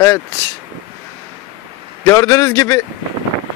Evet. Gördüğünüz gibi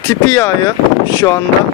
tipi yağıyor şu anda.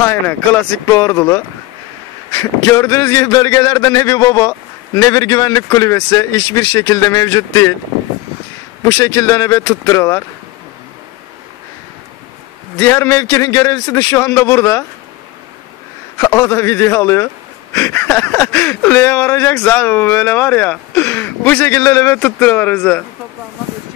Aynen klasik bir ordulu. Gördüğünüz gibi bölgelerde ne bir baba ne bir güvenlik kulübesi hiçbir şekilde mevcut değil. Bu şekilde nöbet tutturuyorlar. Diğer mevkinin görevlisi de şu anda burada. o da video alıyor. Neye varacaksa abi bu böyle var ya. Bu şekilde nöbet tutturuyorlar bize.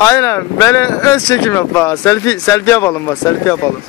Aynen böyle öz çekim yap bak. Selfie, selfie yapalım bak selfie yapalım.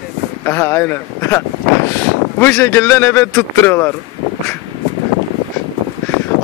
Aha, aynen. bu şekilde nöbet tutturuyorlar.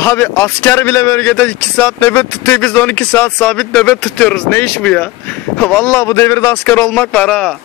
Abi asker bile bölgede 2 saat nöbet tutuyor biz de 12 saat sabit nöbet tutuyoruz. Ne iş bu ya? Vallahi bu devirde asker olmak var ha.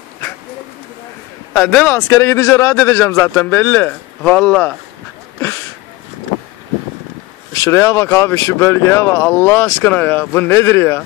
değil mi? Askere gidince rahat edeceğim zaten belli. Vallahi. Şuraya bak abi şu bölgeye bak Allah aşkına ya. Bu nedir ya?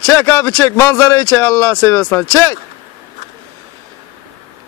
Çek abi çek manzarayı çek Allah seviyorsan çek.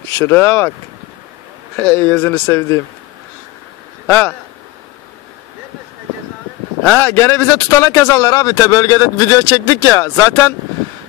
Şuraya bak. Hey gözünü sevdiğim. Ha. Ha gene bize tutanak yazarlar abi te bölgede video çektik ya. Zaten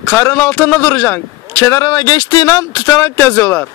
karın altında duracaksın. Kenarına geçtiğin an tutanak yazıyorlar.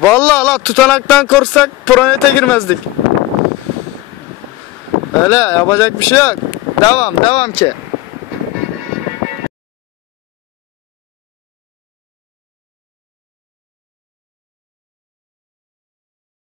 Vallahi la tutanaktan korksak pronete girmezdik. Öyle yapacak bir şey yok. Devam devam ki.